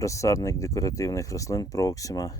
розсадник декоративних рослин Проксима.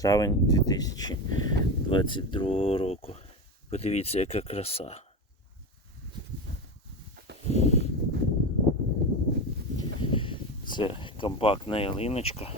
Травень 2022 року. Подивіться, яка краса. Це компактна ялиночка,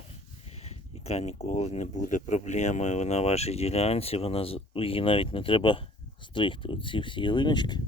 яка ніколи не буде проблемою на вашій ділянці. Вона її навіть не треба стригти. Оці всі ялиночки,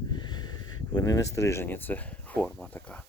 вони не стрижені, це форма така.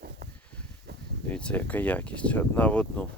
Дивіться, яка якість. Одна в одну.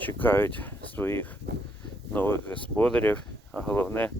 Чекають своїх нових господарів, а головне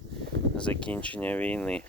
закінчення війни.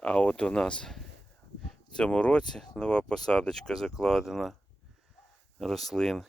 А от у нас в цьому році нова посадочка закладена рослин.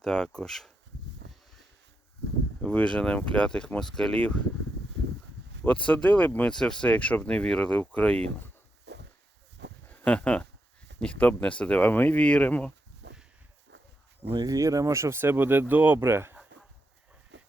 Також виженем клятих москалів. От садили б ми це все, якщо б не вірили в Україну. Ха-ха. Ніхто б не садив, а ми віримо. Ми віримо, що все буде добре.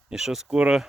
І що скоро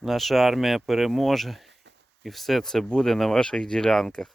наша армія переможе. І все це буде на ваших ділянках.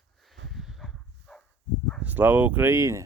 Слава Україні!